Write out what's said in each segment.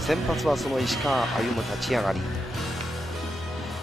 先発はその石川歩立ち上がり。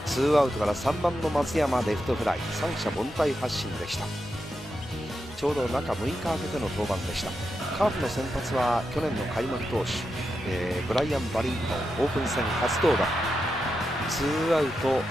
ツーアウトから3番の松山レフトフライ。三者凡退発進でした。ちょうど中6日空けての登板でした。カープの先発は去年の開幕投手、えー、ブライアン・バリントンオープン戦初登板。ツーアウト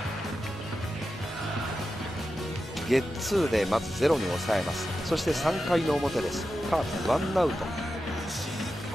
ゲッツーでまずゼロに抑えます。そして3回の表です。カープワンアウト。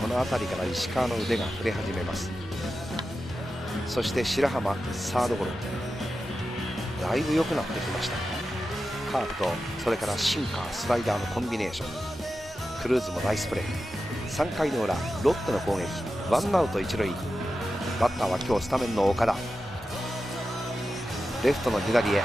この辺りから石川の腕が振れ始めます。そして白浜サードゴロ。だいぶ良くなってきました。カープとそれからシンカースライダーのコンビネーション。クルーズもナイスプレー。3回の裏ロッテの攻撃。ワンアウト一塁。バッターは今日スタメンの岡田。レフトの左へ。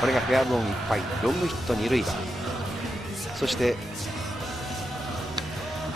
これがフェアゾーンいっぱい。ロングヒット二塁打。そして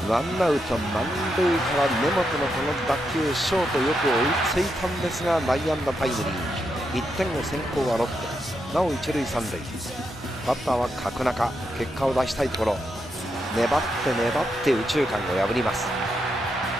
ワンアウト満塁から根本のこの打球ショートよく追いついたんですが内野安打タイムリー。1点を先行はロッテ。なお一塁三塁。バッターは角中。結果を出したいところ。粘って粘って右中間を破ります。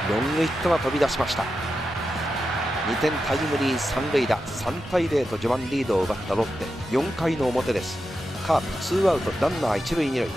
ロングヒットが飛び出しました。2点タイムリー三塁打。3対0と序盤リードを奪ったロッテ。4回の表です。カープツーアウトランナー一塁二塁。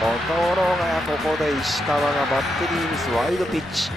ところがここで石川がバッテリーミスワイドピッチ。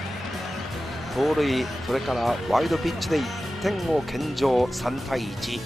盗塁それからワイドピッチで1点を献上3対1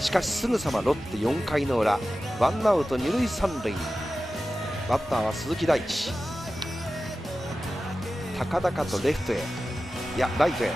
しかしすぐさまロッテ4回の裏ワンアウト二塁三塁。バッターは鈴木大地。高々とレフトへ。いやライトへ。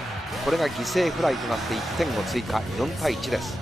これが犠牲フライとなって1点を追加4対1です。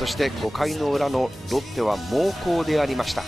そして5回の裏のロッテは猛攻でありました。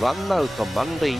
ワンアウト満塁。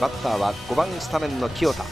バッターは5番スタメンの清田。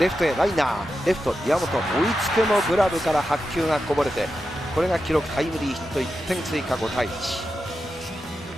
レフトへライナー。レフト岩本追いつけのグラブから白球がこぼれてこれが記録タイムリーヒット1点追加5対1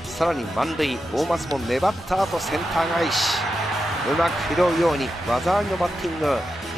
さらに満塁。大松も粘った後センター返し。うまく拾うように技ありのバッティング。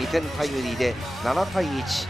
2点タイムリーで7対1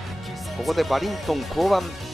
ここでバリントン降板。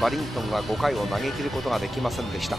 バリントンは5回を投げ切ることができませんでした。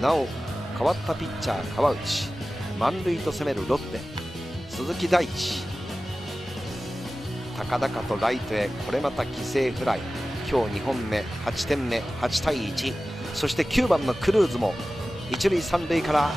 なお代わったピッチャー川内。満塁と攻めるロッテ。鈴木大地。高々とライトへ。これまた犠牲フライ。今日2本目。8点目。8対1そして9番のクルーズも。一塁三塁から。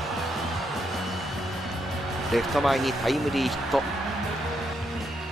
レフト前にタイムリーヒット。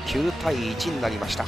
9対1になりました。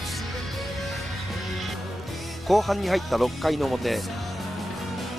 後半に入った6回の表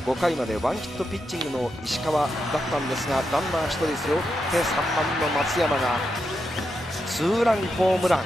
5回までワンヒットピッチングの石川だったんですがランナー1人背負って3番の松山がツーランホームラン。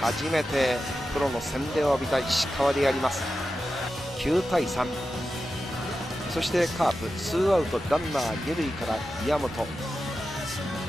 初めてプロの洗礼を浴びた石川であります。9対3そしてカープツーアウトランナー2塁から宮本。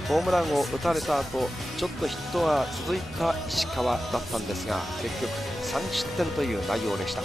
ホームランを打たれた後ちょっとヒットが続いた石川だったんですが結局3失点という内容でした。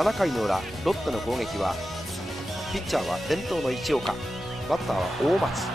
7回の裏ロッテの攻撃はピッチャーは伝統の市岡バッターは大松。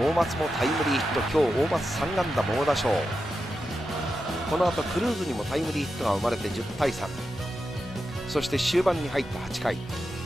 大松もタイムリーヒット今日大松3安打猛打賞。この後クルーズにもタイムリーヒットが生まれて10対3そして終盤に入った8回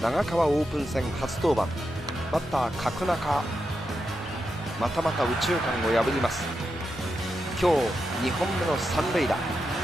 長川オープン戦初登板。バッター角中またまた右中間を破ります。今日2本目の三塁打。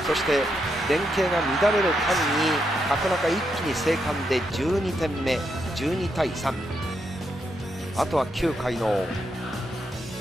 そして連携が乱れる間に角中一気に生還で12点目。12対3あとは9回の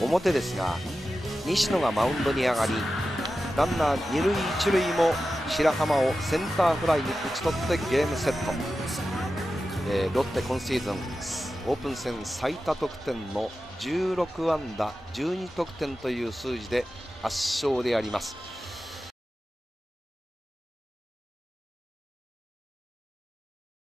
表ですが西野がマウンドに上がりランナー二塁一塁も白浜をセンターフライに打ち取ってゲームセット、えー、ロッテ今シーズンオープン戦最多得点の16安打12得点という数字で圧勝であります。